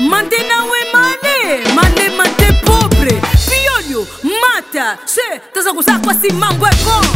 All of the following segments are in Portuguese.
mande nawe mane mane mande pobre. Piolio mata se tazanguzakwa simangwe bon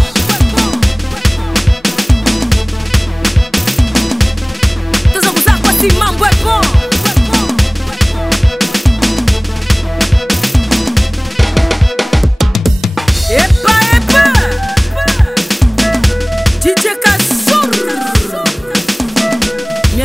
simangwe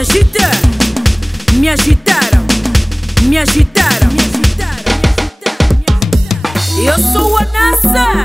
Me agita, me agitaram, me agitaram. Eu sou a Nassa,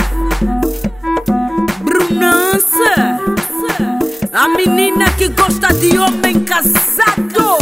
Brunança, a menina que gosta de homem casado.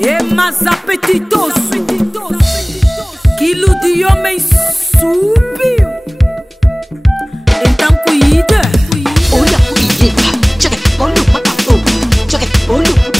É mais apetitoso, quilo de homem subiu. Thank you.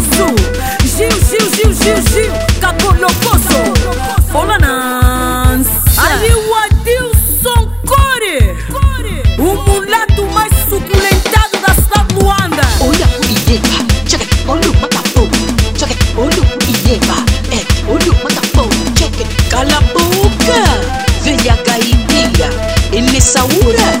Ele saúra,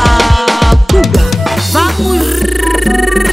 a cura. Vamos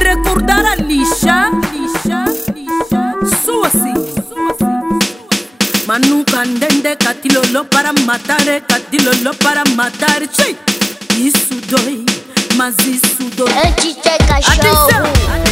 recordar a lixa. Lixa, lixa. Sou assim. Manu candende catilolo para matar, catilolo para matar. Tchê! Isso dói, mas isso dói. Antes de cachorro. atenção.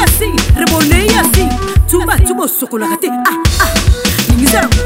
ya si rebone ya si tuba tuba osokolaka te ah ah. Ningisa yango.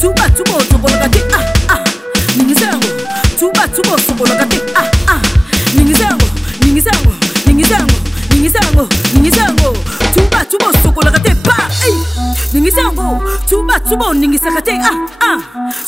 Tuba tuba osokolaka te ah ah. Ningisa yango. Tuba tuba osokolaka te ah ah. Ningisa yango ningisa yango ningisa yango ningisa yango ningisa yango. Tuba tuba osokolaka te pa ningisa yango. Tuba tuba oningisaka te ah ah.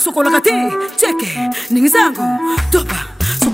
Sokolaka te ceke ningisa yango. Toba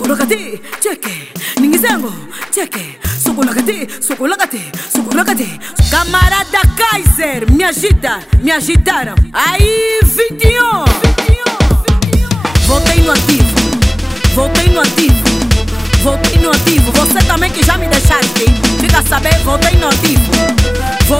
Sokolagate, cheke, ningisango, cheke, sokolagate, sokolagate, sokolagate. Camarada Kaiser, me agita, me agitaram. Aí, 21. Voltei no ativo, voltei no ativo, voltei no ativo. Você também que já me deixaste, fica a saber, voltei no ativo, voltei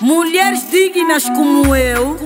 mulheres dignas como eu.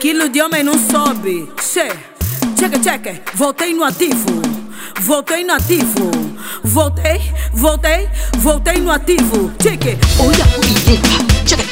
Quilo de homem não sobe. Che, cheque, cheque, voltei no ativo. Voltei no ativo. Voltei, voltei, voltei no ativo. Cheque, Olha o